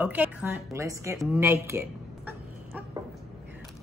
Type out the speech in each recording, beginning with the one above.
Okay, cunt, let's get naked.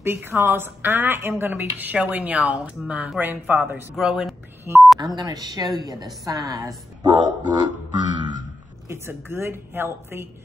Because I am gonna be showing y'all my grandfather's growing penis. I'm gonna show you the size. about that big. It's a good, healthy,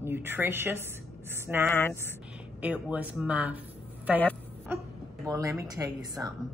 nutritious snacks. It was my favorite. Well, let me tell you something.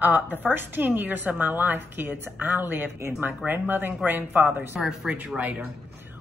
Uh, the first 10 years of my life, kids, I lived in my grandmother and grandfather's refrigerator,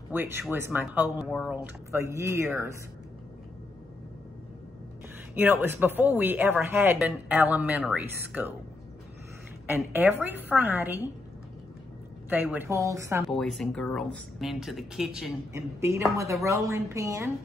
which was my whole world for years. You know, it was before we ever had an elementary school. And every Friday, they would pull some boys and girls into the kitchen and beat them with a rolling pin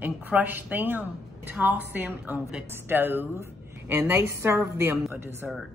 and crush them, toss them on the stove, and they served them a dessert.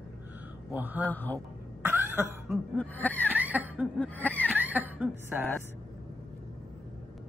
Well, huh? Size.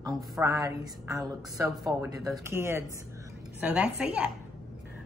On Fridays, I look so forward to those kids. So that's it.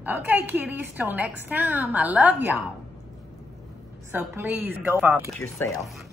Okay, kiddies, till next time. I love y'all. So please go fuck yourself.